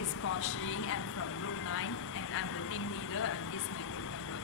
is Paul Shing. I'm from Group 9 and I'm the team leader and this is my group member.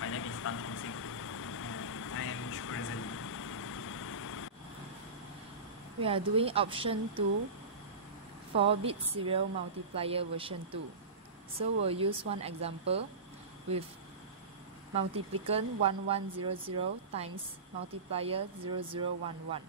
My name is Tan Chong Sing. Uh, I am Shukran We are doing option 2 4-bit serial multiplier version 2. So we'll use one example with multiplicand 1100 times multiplier 0011.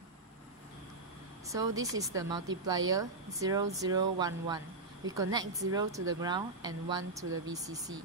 So this is the multiplier 0011. We connect 0 to the ground and 1 to the VCC.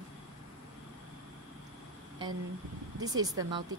And this is the multi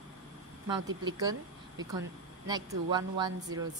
multiplicand. We connect to 1100.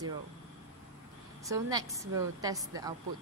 So next we'll test the output.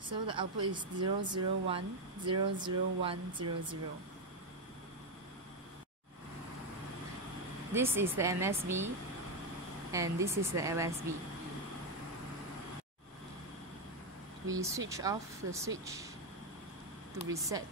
So the output is 001, 00100. This is the MSB and this is the LSB. We switch off the switch to reset